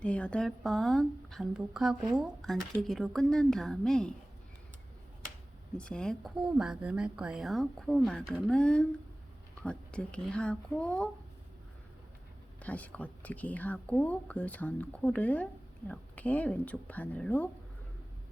네, 여덟 번 반복하고 안뜨기로 끝난 다음에 이제 코 마금 할 거예요. 코 마금은 겉뜨기 하고 다시 겉뜨기 하고 그 전 코를 이렇게 왼쪽 바늘로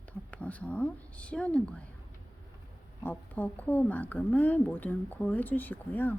덮어서 씌우는 거예요. 어퍼 코 마금을 모든 코 해주시고요.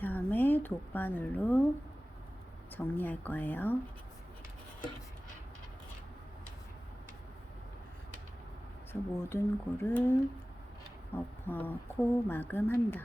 다음에 돗바늘로 정리할 거예요. 그래서 모든 코를 엎어 코 마금한다.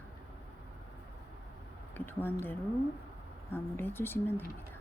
이렇게 도안대로 마무리 해 주시면 됩니다.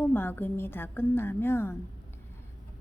코 마금이 다 끝나면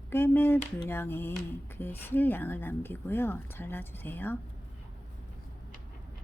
꿰멜 분량의 그 실량을 남기고요. 잘라주세요.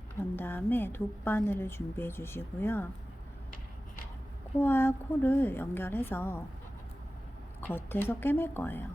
그런 다음에 돗바늘을 준비해 주시고요. 코와 코를 연결해서 겉에서 꿰맬 거예요.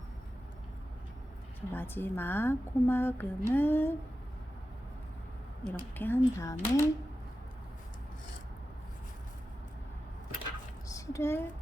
마지막 코마금을 이렇게 한 다음에 실을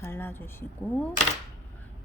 잘라주시고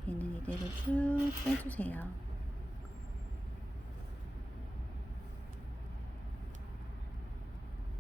얘는 이대로 쭉 빼주세요.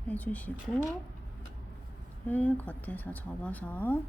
빼주시고 을 겉에서 접어서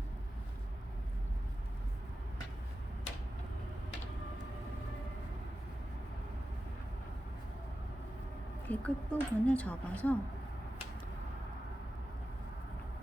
이렇게 끝부분을 접어서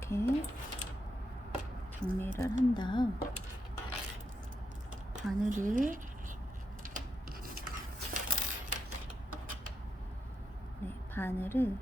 이렇게 정리를 한 다음 바늘을 네, 바늘을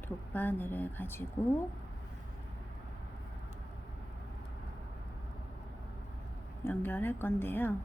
돗바늘을 가지고 연결할 건데요.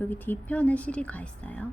여기 뒤편에 실이 가 있어요.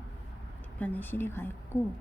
뒤편에 실이 가 있고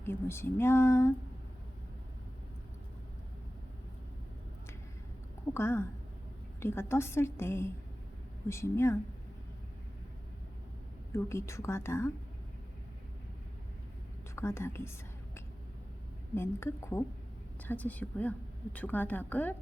여기 보시면 코가 우리가 떴을 때 보시면 여기 두 가닥 두 가닥이 있어요. 여기 맨 끝코 찾으시고요. 이두 가닥을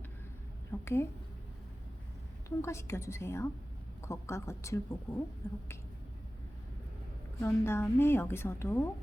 이렇게 통과시켜 주세요. 겉과 겉을 보고 이렇게 그런 다음에 여기서도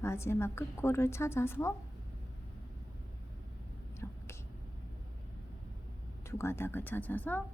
마지막 끝코를 찾아서 이렇게 두 가닥을 찾아서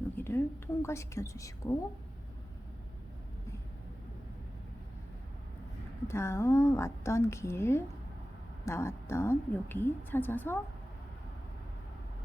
여기를 통과시켜 주시고 그 다음 왔던 길 나왔던 여기 찾아서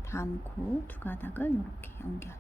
다음 코 두 가닥을 이렇게 연결.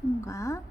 통과.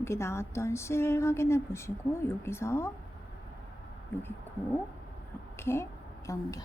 여기 나왔던 실 확인해 보시고 여기서 여기 코 이렇게 연결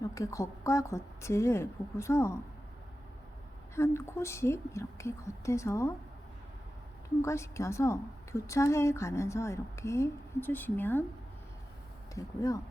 이렇게 겉과 겉을 보고서 한 코씩 이렇게 겉에서 통과시켜서 교차해 가면서 이렇게 해주시면 되고요.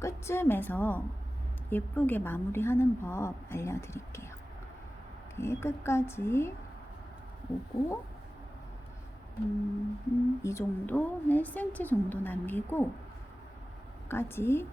끝쯤에서 예쁘게 마무리하는 법 알려드릴게요. 끝까지 오고 음, 음, 이 정도 1cm 정도 남기고 까지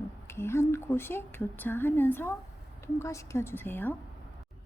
이렇게 한 코씩 교차하면서 통과시켜 주세요.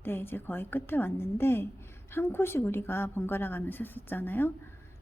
네, 이제 거의 끝에 왔는데 한 코씩 우리가 번갈아 가면서 했었잖아요.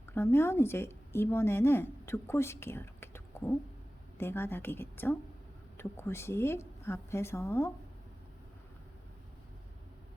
그러면 이제 이번에는 두 코씩이에요. 이렇게 두 코. 네 가닥이겠죠? 두 코씩 앞에서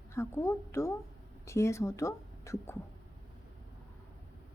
하고 또 뒤에서도 두 코.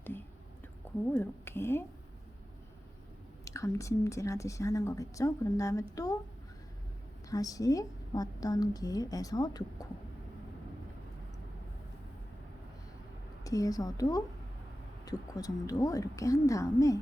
네, 두 코 이렇게 감침질 하듯이 하는 거겠죠? 그런 다음에 또 다시 왔던 길에서 두 코. 뒤에서도 두 코 정도 이렇게 한 다음에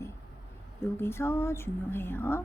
네, 여기서 중요해요.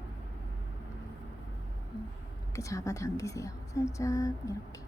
이렇게 잡아 당기세요. 살짝 이렇게.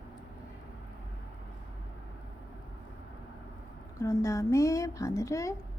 그런 다음에 바늘을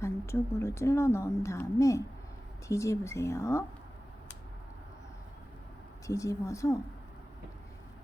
안쪽으로 찔러 넣은 다음에 뒤집으세요. 뒤집어서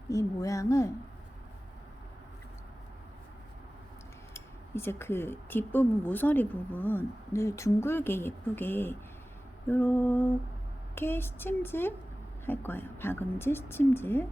이 모양을 이제 그 뒷부분 모서리 부분을 둥글게 예쁘게 이렇게 시침질 할 거예요. 박음질, 시침질. 네.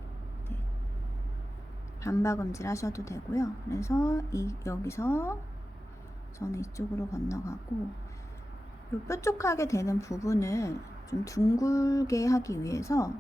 반박음질 하셔도 되고요. 그래서 이 여기서 저는 이쪽으로 건너가고 이 뾰족하게 되는 부분을 좀 둥글게 하기 위해서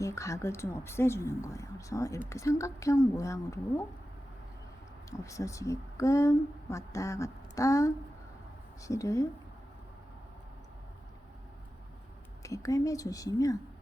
이 각을 좀 없애주는 거예요. 그래서 이렇게 삼각형 모양으로 없어지게끔 왔다 갔다 실을 이렇게 꿰매 주시면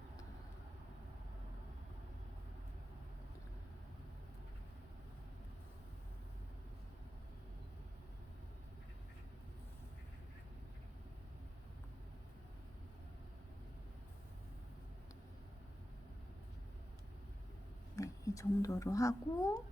네, 이 정도로 하고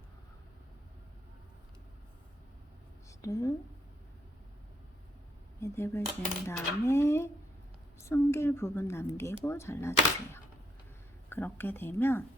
실을 매듭을 준 다음에 숨길 부분 남기고 잘라주세요. 그렇게 되면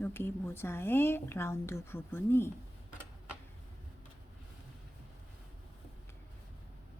여기 모자의 라운드 부분이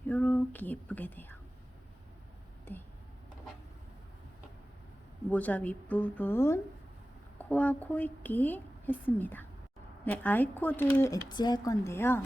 이렇게 예쁘게 돼요. 네. 모자 윗부분 코와 코입기 했습니다. 네, 아이코드 엣지 할 건데요.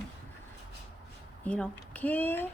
이렇게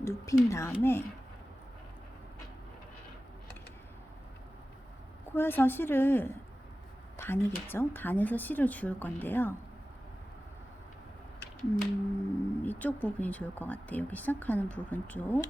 눕힌 다음에 코에서 실을 단이겠죠? 단에서 실을 주울 건데요. 음, 이쪽 부분이 좋을 것 같아요. 여기 시작하는 부분 쪽.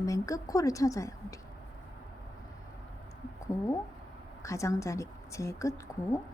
맨 끝코를 찾아요, 우리. 코, 가장자리 제일 끝코.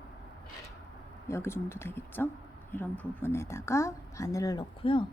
여기 정도 되겠죠? 이런 부분에다가 바늘을 넣고요.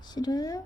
실을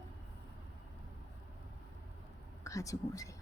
가지고 오세요.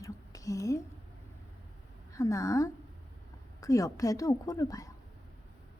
이렇게 하나 그 옆에도 코를 봐요.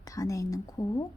단에 있는 코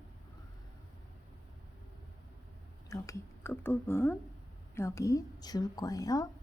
여기 끝부분 여기 줄 거예요.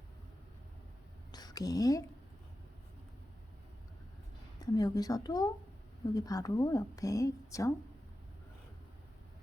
두 개. 다음에 여기서도 여기 바로 옆에 있죠.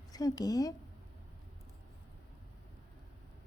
세 개.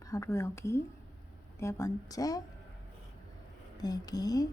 바로 여기 네 번째 네 개.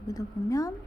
여기도 보면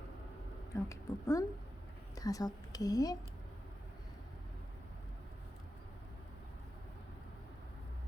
여기 부분 다섯 개.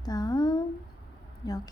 다음 여기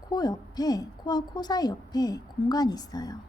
코 옆에 코와 코 사이 옆에 공간이 있어요.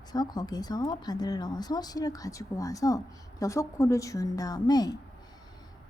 그래서 거기서 바늘을 넣어서 실을 가지고 와서 여섯 코를 주운 다음에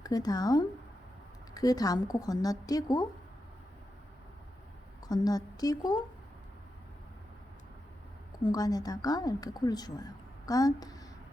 그 다음 그 다음 코 건너뛰고 건너뛰고 공간에다가 이렇게 코를 주어요. 그러니까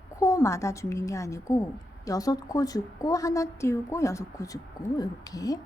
코마다 줍는 게 아니고 여섯 코 줍고 하나 띄우고 여섯 코 줍고 이렇게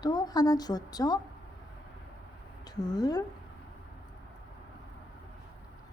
또 하나 주었죠. 둘,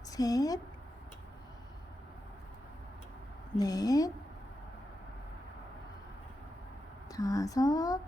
셋, 넷, 다섯,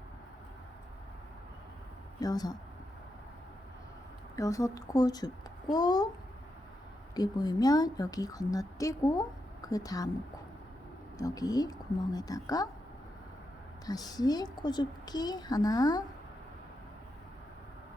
여섯. 여섯 코 줍고 여기 보이면 여기 건너뛰고 그 다음 코 여기 구멍에다가 다시 코 줍기 하나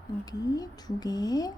여기 두 개,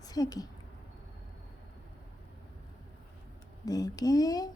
세 개, 네 개,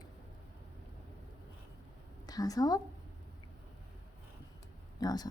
다섯, 여섯.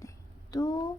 네, 또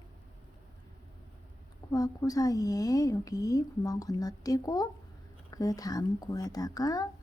코와 코 사이에 여기 구멍 건너뛰고 그 다음 코에다가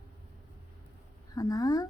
하나,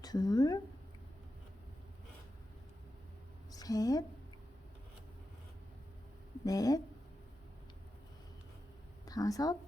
둘, 셋, 넷, 다섯,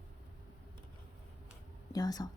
여섯.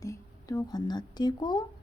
네, 또 건너뛰고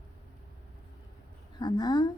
하나,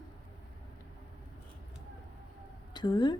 둘,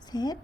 셋,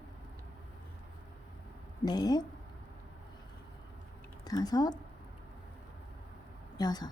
넷, 다섯, 여섯.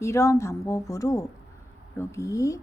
이런 방법으로 여기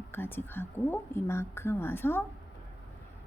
여기 까지 가고 이만큼 와서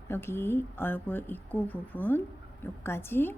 여기 얼굴 입구 부분 여기까지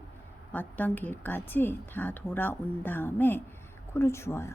왔던 길까지 다 돌아온 다음에 코를 주어요.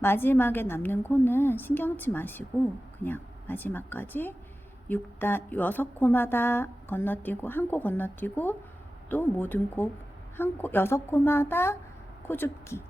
마지막에 남는 코는 신경치 마시고 그냥 마지막까지 6단 6코마다 건너뛰고 한 코 건너뛰고 또 모든 코한 코, 여섯 코마다 코 줍기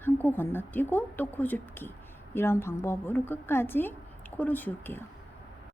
한 코 건너뛰고 또 코 줍기 이런 방법으로 끝까지 코를 주울게요.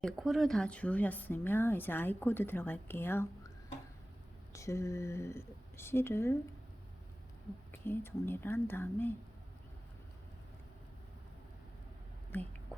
네, 코를 다 주우셨으면 이제 아이 코드 들어갈게요. 줄 실을 이렇게 정리를 한 다음에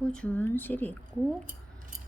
네, 코 주운 실이 있고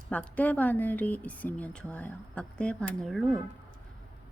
막대 바늘이 있으면 좋아요. 막대 바늘로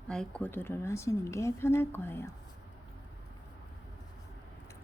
아이 코드를 하시는 게 편할 거예요.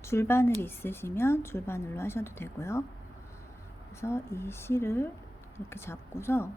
줄바늘이 있으시면 줄바늘로 하셔도 되고요. 그래서 이 실을 이렇게 잡고서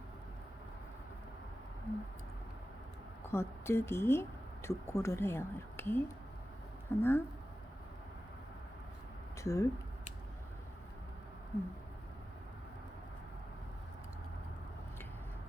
음, 겉뜨기 두 코를 해요. 이렇게 하나, 둘, 음.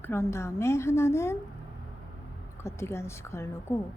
그런 다음에 하나는 겉뜨기 하나씩 걸르고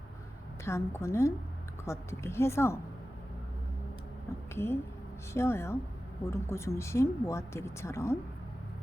다음 코는 겉뜨기 해서 이렇게 씌어요. 오른코 중심 모아뜨기처럼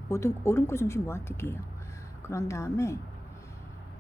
오른, 오른코 중심 모아뜨기예요. 그런 다음에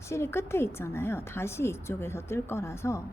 실이 끝에 있잖아요. 다시 이쪽에서 뜰 거라서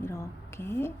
이렇게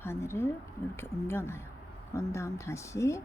바늘을 이렇게 옮겨놔요. 그런 다음 다시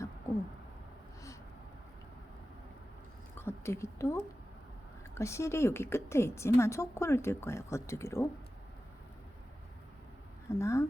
잡고 겉뜨기 또 그러니까 실이 여기 끝에 있지만 첫 코를 뜰 거예요. 겉뜨기로 하나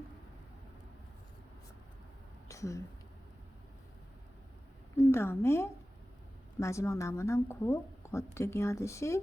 둘 한 다음에 마지막 남은 한 코 겉뜨기 하듯이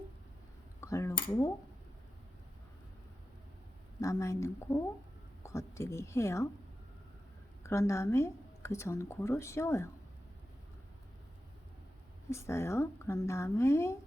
걸르고 남아있는 코 겉뜨기 해요. 그런 다음에 그 전 코로 씌워요. 했어요. 그런 다음에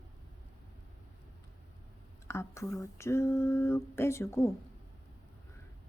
앞으로 쭉 빼주고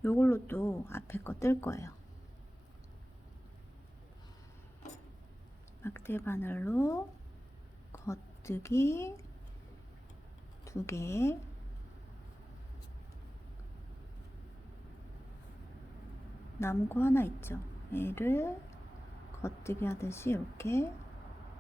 요걸로 또 앞에 거 뜰 거예요. 막대 바늘로 겉뜨기 두 개, 남은 코 하나 있죠. 얘를 겉뜨기 하듯이 이렇게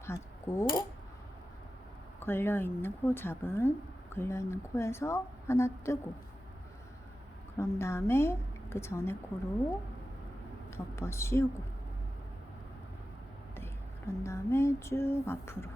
받고 걸려있는 코 잡은 걸려있는 코에서 하나 뜨고 그런 다음에 그 전에 코로 덮어 씌우고 네, 그런 다음에 쭉 앞으로.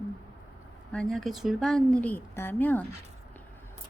음, 만약에 줄바늘이 있다면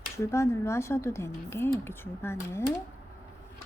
줄바늘로 하셔도 되는 게 이렇게 줄바늘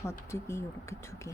겉뜨기 이렇게 두 개.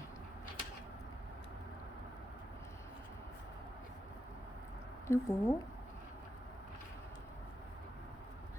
뜨고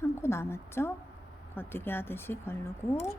한 코 남았죠? 겉뜨기 하듯이 걸르고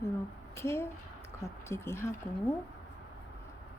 이렇게 겉뜨기 하고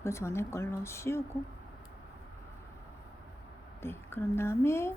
그 전에 걸로 씌우고 네 그런 다음에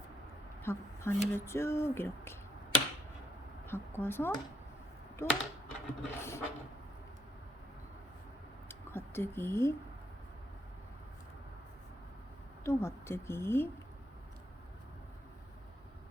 바, 바늘을 쭉 이렇게 바꿔서 또 겉뜨기. 또 겉뜨기.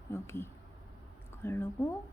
여기 걸르고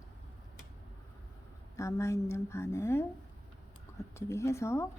남아있는 바늘 겉뜨기 해서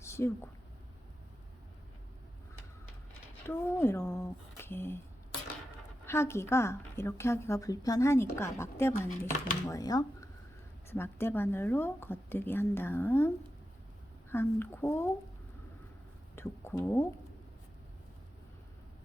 씌우고. 또 이렇게 하기가 이렇게 하기가 불편하니까 막대 바늘이 좋은 거예요. 막대 바늘로 겉뜨기 한 다음 한 코, 두 코,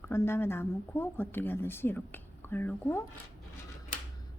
그런 다음에 나무코 겉뜨기 하듯이 이렇게 걸르고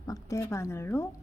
막대 바늘로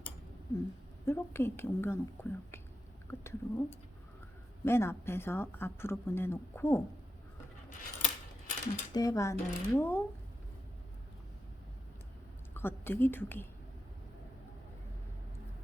음, 이렇게 이렇게 옮겨놓고 이렇게 끝으로 맨 앞에서 앞으로 보내놓고 막대 바늘로 겉뜨기 두 개.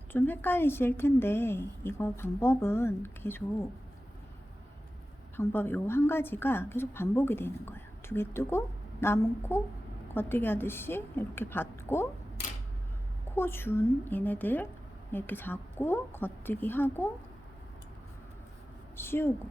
좀 헷갈리실 텐데 이거 방법은 계속 방법 요 한 가지가 계속 반복이 되는 거예요. 두 개 뜨고 남은 코 겉뜨기 하듯이 이렇게 받고 코 준 얘네들 이렇게 잡고 겉뜨기 하고 씌우고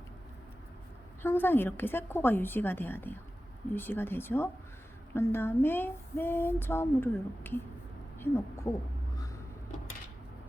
항상 이렇게 세 코가 유지가 돼야 돼요. 유지가 되죠. 그런 다음에 맨 처음으로 이렇게 해놓고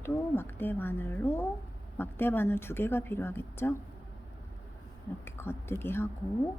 또 막대 바늘로 막대 바늘 두 개가 필요하겠죠? 이렇게 겉뜨기 하고.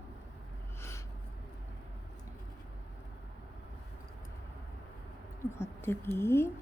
또 겉뜨기.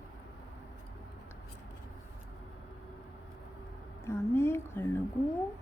그 다음에 걸르고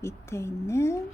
밑에 있는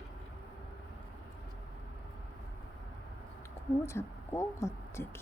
코 잡고 겉뜨기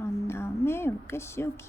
그런 다음에 이렇게 씌우기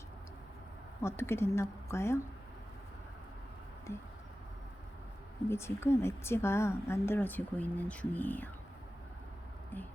어떻게 됐나 볼까요? 네. 여기 지금 엣지가 만들어지고 있는 중이에요. 네.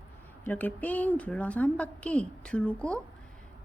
이렇게 삥 둘러서 한 바퀴 두르고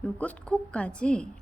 요 끝코까지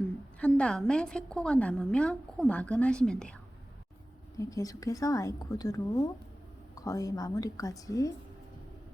음, 한 다음에 세 코가 남으면 코 마감하시면 돼요. 네, 계속해서 아이코드로 거의 마무리까지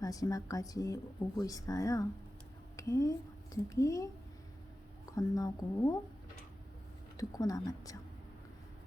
마지막까지 오고 있어요. 이렇게 겉뜨기 건너고 두 코 남았죠.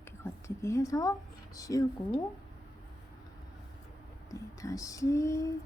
이렇게 겉뜨기 해서 씌우고 네, 다시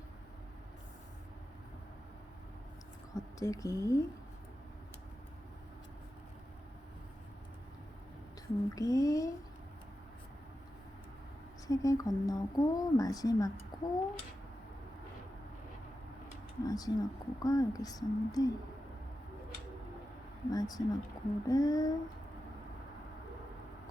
겉뜨기 두 개, 세 개 건너고 마지막 코 마지막 코가 여기 있었는데 마지막 코를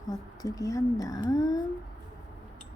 겉뜨기 한 다음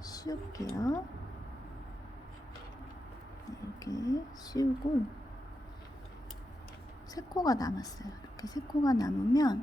씌울게요. 네, 이렇게 씌우고 세 코가 남았어요. 이렇게 세 코가 남으면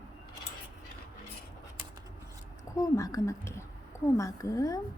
코 마금 할게요. 코 마금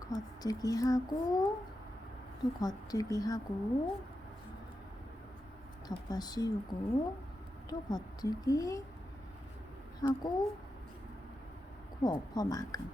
겉뜨기 하고 또 겉뜨기 하고 덮어 씌우고 또 겉뜨기 하고 코 엎어 마금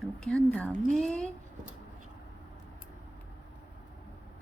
이렇게 한 다음에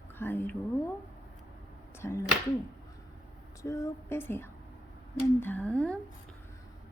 가위로 자르고 쭉 빼세요. 뺀 다음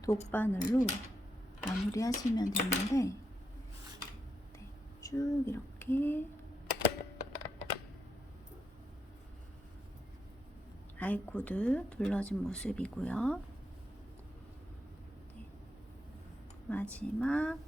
돗바늘로 마무리 하시면 되는데 네, 쭉 이렇게 아이코드 둘러진 모습이고요. 네, 마지막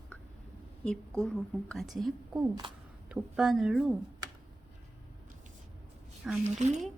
입구 부분까지 했고 돗바늘로 마무리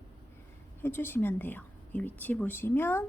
해주시면 돼요. 이 위치 보시면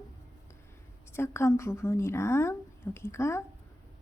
시작한 부분이랑 여기가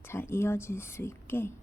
잘 이어질 수 있게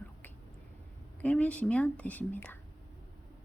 이렇게 꿰매시면 되십니다.